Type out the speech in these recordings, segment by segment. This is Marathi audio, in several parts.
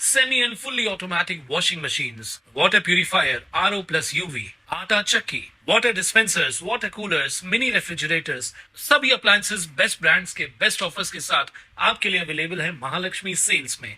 semi and fully automatic washing machines, water purifier, RO plus UV, आटा chakki, water dispensers, water coolers, mini refrigerators, सभी appliances best brands के best offers के साथ आपके लिए available है महालक्ष्मी सेल्स में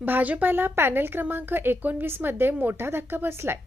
भाजपाला पॅनेल क्रमांक एकोणवीसमध्ये मोठा धक्का बसलाय.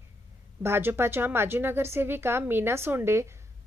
भाजपाच्या माजी नगरसेविका मीना सोंडे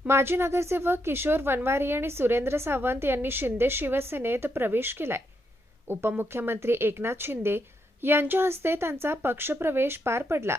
माजी नगरसेवक किशोर वनवारी आणि सुरेंद्र सावंत यांनी शिंदे शिवसेनेत प्रवेश केलाय. उपमुख्यमंत्री एकनाथ शिंदे यांच्या हस्ते त्यांचा पक्षप्रवेश पार पडला.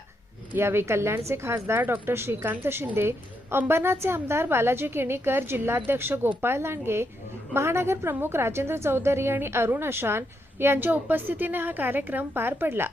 यावेळी कल्याणचे खासदार डॉक्टर श्रीकांत शिंदे अंबरनाथचे आमदार बालाजी केणीकर जिल्हाध्यक्ष गोपाळ लांडगे महानगर प्रमुख राजेंद्र चौधरी आणि अरुण अशान यांच्या उपस्थितीने हा कार्यक्रम पार पडला.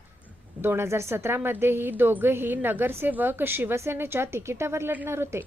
दोन हजार सतरामध्येही दोघेही नगरसेवक शिवसेनेच्या तिकिटावर लढणार होते.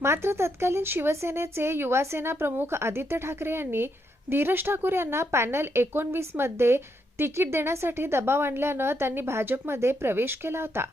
मात्र तत्कालीन शिवसेनेचे युवासेना प्रमुख आदित्य ठाकरे यांनी धीरज ठाकूर यांना पॅनल एकोणवीसमध्ये मध्ये तिकीट देण्यासाठी दबाव आणल्यानं त्यांनी भाजपमध्ये प्रवेश केला होता.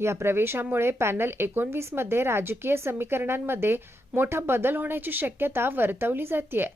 या प्रवेशामुळे पॅनल एकोणवीसमध्ये राजकीय समीकरणांमध्ये मोठा बदल होण्याची शक्यता वर्तवली जाते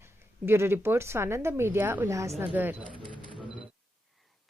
bureau report Swanand media Ulhasnagar.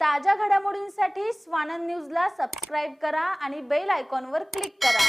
ताज्या घडामोडींसाठी स्वानंद न्यूजला सबस्क्राईब करा आणि बेल आयकॉनवर क्लिक करा.